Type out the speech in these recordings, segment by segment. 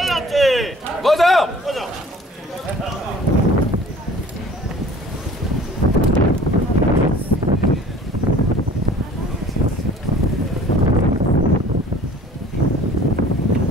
Orienté Vos ordres Vos ordres.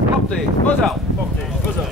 Portez, vos ordres Portez, vos ordres.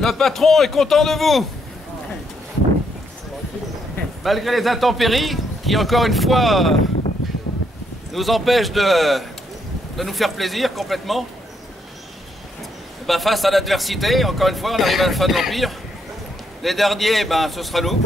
Le patron est content de vous. Malgré les intempéries qui, encore une fois, nous empêchent de, de nous faire plaisir complètement. Ben, face à l'adversité, encore une fois, on arrive à la fin de l'Empire. Les derniers, ben, ce sera nous.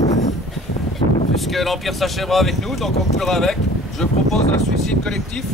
Puisque l'Empire s'achèvera avec nous, donc on coulera avec. Je propose un suicide collectif.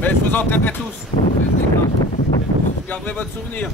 Mais je vous enterrerai tous. Vous garderez votre souvenir.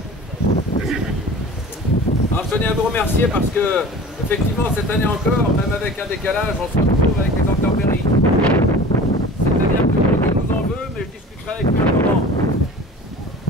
Je tenais à vous remercier parce que, effectivement, cette année encore, même avec un décalage, on se retrouve avec les intempéries. C'est-à-dire que Dieu nous en veut, mais je discuterai avec lui un moment.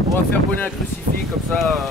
On va faire brûler un crucifix comme ça.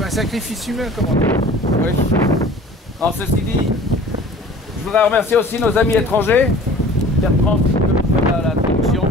euh, un sacrifice humain, comment dire. oui. Alors, ceci dit, je voudrais remercier aussi nos amis étrangers. Bertrand, peux nous faire la, la traduction.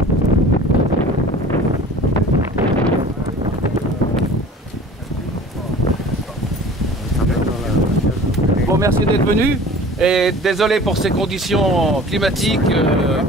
Je vous remercie d'être venu et désolé pour ces conditions climatiques. euh,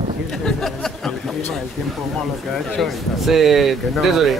c'est désolé.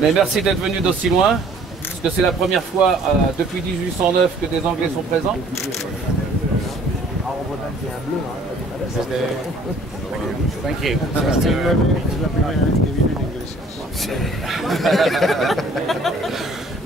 Mais merci d'être venu d'aussi loin, parce que c'est la première fois euh, depuis 1809 que des Anglais sont présents.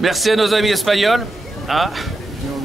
Merci à nos amis espagnols, hein,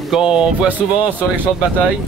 qu'on voit souvent sur les champs de bataille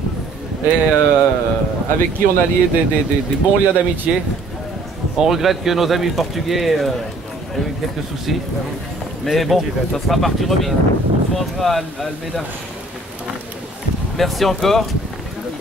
et euh, avec qui on a lié des, bons liens d'amitié. On regrette que nos amis portugais euh, aient eu quelques soucis. Mais bon, ça sera partie remise. On se vengera à, Almeida. Merci encore.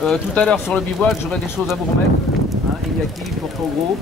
Euh, tout à l'heure sur le bivouac, j'aurai des choses à vous remettre. Hein, Iñaki pour ton groupe.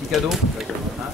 petit cadeau hein.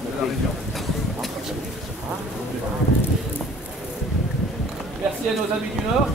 Merci à nos amis du Nord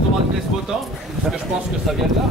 nous ont ramené ce beau temps, parce que je pense que ça vient de là.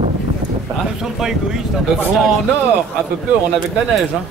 Hein Nous ne sommes pas égoïstes. le. Grand Nord, un peu plus, on avait de la neige. hein.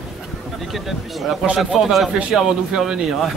La prochaine fois, on va réfléchir avant de nous faire venir. hein.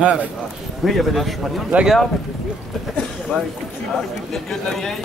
Ouais. Oui, il y avait des espagnols. La garde Les vieux de la vieille